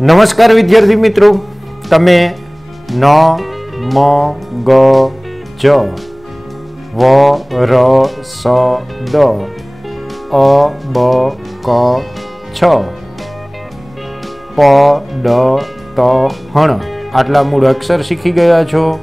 નમસ્કાર વિદ્યાર્થી મિત્રો. તમે ન, મ, ગ, જ, વ, ર, સ, દ, અ, બ, ક, છ, પ, ડ, ત, હણ. આટલા મૂળ અક્ષર શીખી ગયા છો.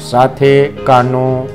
સાથે કાનો,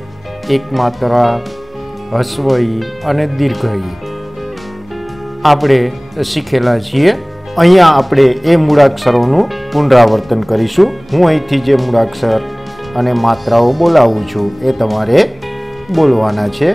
એકમાત્ર હસ્વઈ અને દીર્ઘઈ આપણે શીખેલા છીએ અહીંયા આપણે એ મૂળાક્ષરોનું પુનરાવર્તન કરીશું. હું અહીંથી જે મૂળાક્ષર અને માત્રાઓ બોલાવું છું, એ તમારે બોલવાના છે.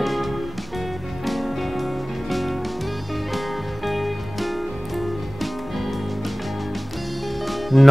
ન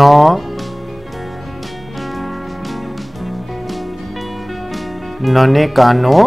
નને કાનો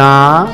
ના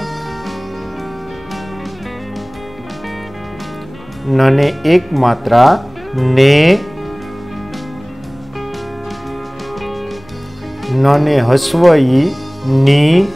નને એક માત્રા ને નને હસવઈ ની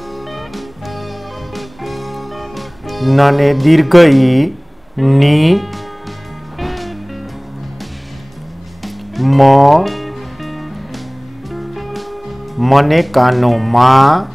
નને દીર્ઘઈ ની મ મને કાનો માં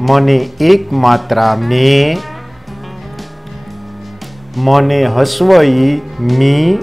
મને એક માત્રા મેં મને હસવઈ મી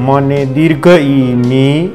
મને દીર્ઘ ઈ મી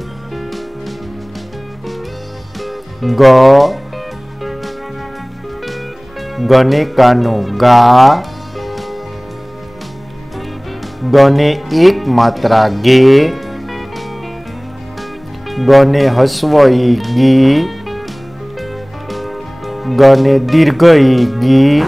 ગ ગને કાનો ગા ગને એક માત્રા ગે ગને હસવઈ ગી ગને દીર્ઘ ઈ ગી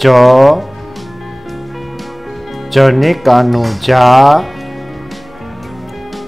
ચ જને કાનો જા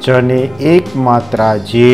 જને એક માત્રા જે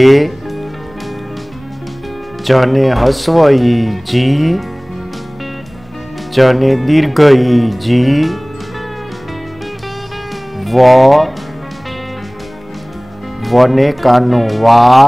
જને હસવઈ જી જને દીર્ઘઈ જી વ વને કાનો વા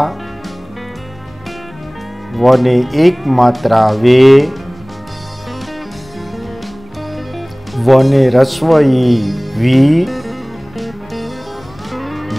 વને એક માત્રા વે વને રસ્વઈ વી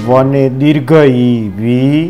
વને દીર્ઘઈ વી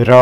ર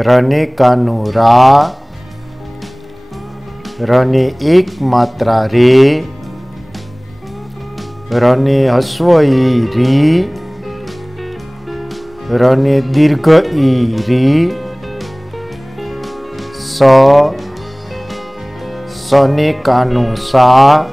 રને કાનો રા રને એક માત્રા રે રને હસ્વઈ રી રને દીર્ઘ ઈ રી સ સને કાનો સા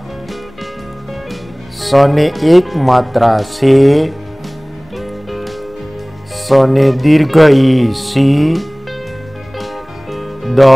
સને એક માત્રા સે સને દીર્ઘ ઈ સી દ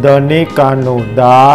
દને કાનો દા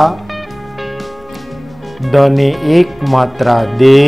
દને એક માત્રા દે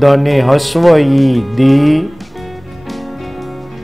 દને હસ્વઈ દી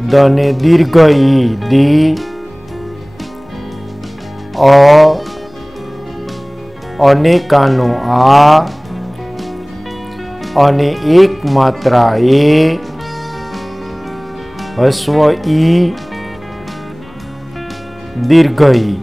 દને દીર્ઘ ઈ દી અ અને કાનો આ અને એક માત્રા એ હસ્વ ઈ દીર્ઘ ઈ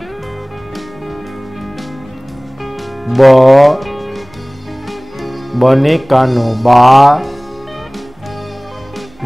બ બને કાનો બા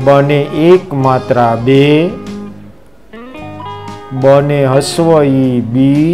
બને એક માત્રા બે બને હસ્વ ઈ બી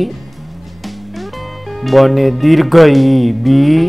બને દીર્ઘ ઈ બી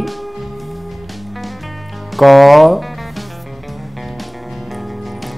ક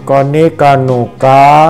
કને કાનો કા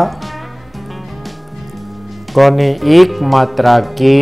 કને એક માત્રા કે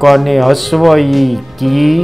કને હસ્વ ઈ કી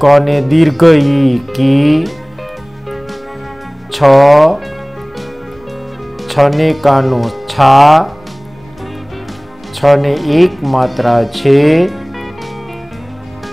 કને દીર્ઘ ઈ કી છ છને કાનો છા, છને એક માત્રા છે,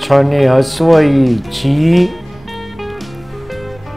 છને હસ્વ ઈ છી,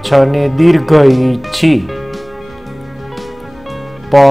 છને દીર્ઘ ઈ છી. પ,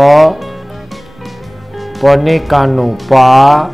પને કાનો પા,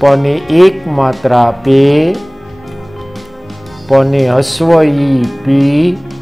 પને એક માત્રા પે, પને હસ્વ ઈ પી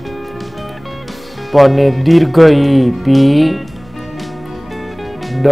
પને દીર્ઘ ઈ પી ડ,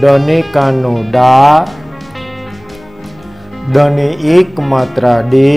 ડને કાનો ડા, ડને એક માત્રા ડે,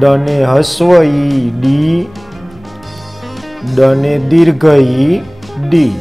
ડને હસ્વ ઈ ડી, ડને દીર્ઘ ઈ ડી.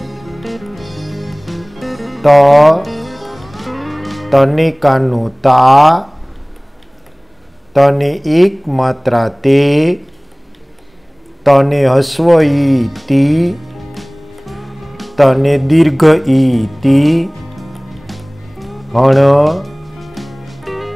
ત, તને કાનો તા તને એક માત્રા તે તને હસ્વ ઈ તી તને દીર્ઘ ઈ તી હણ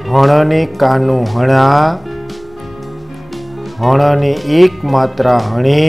હણને કાનું હણા હણને એક માત્રા હણે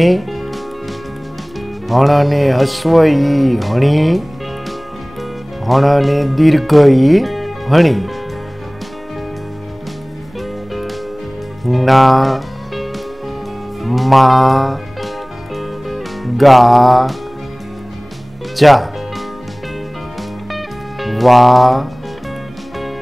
હણને હસ્વ ઈ હણી હણને દીર્ઘ ઈ હણી na ma ga ja. Wa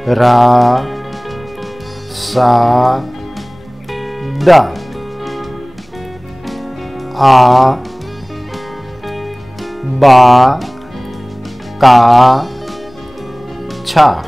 ra sa da. A ba ka cha.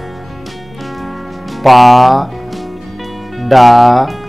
Pa da.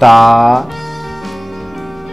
તા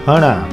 હણા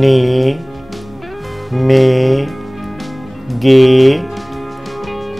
ને મે ગે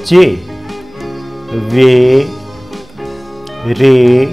જે વે રે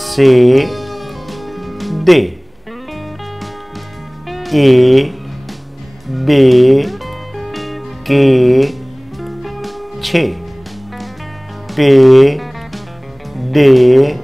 સે દે એ બે કે છે પે દે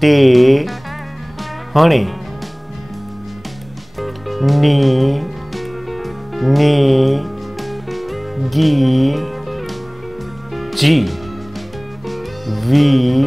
તે હણે ની ની ગી જી વી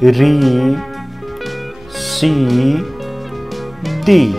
રી સી દી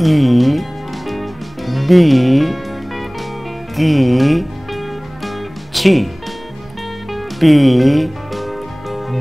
ઈ બી કી છી पी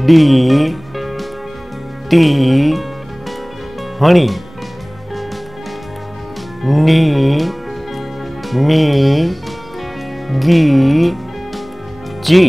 डी टी हणी नी मी गी जी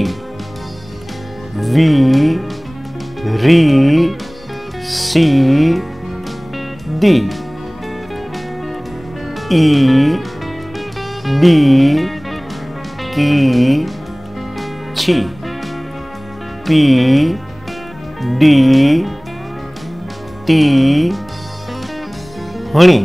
वी री सी डी ई डी की छी પી ડી ટી હણી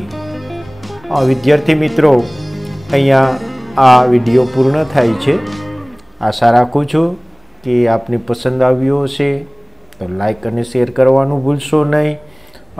આ વિદ્યાર્થી મિત્રો, અહીંયા આ વીડિયો પૂર્ણ થાય છે. આશા રાખું છું કે આપને પસંદ આવ્યો હશે. તો લાઈક અને શેર કરવાનું ભૂલશો નહીં.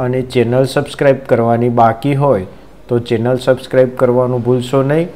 અને ચેનલ સબસ્ક્રાઈબ કરવાની બાકી હોય, તો ચેનલ સબસ્ક્રાઈબ કરવાનું ભૂલશો નહીં.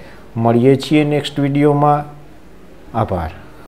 મળીએ છીએ નેક્સ્ટ વિડીયોમાં આભાર.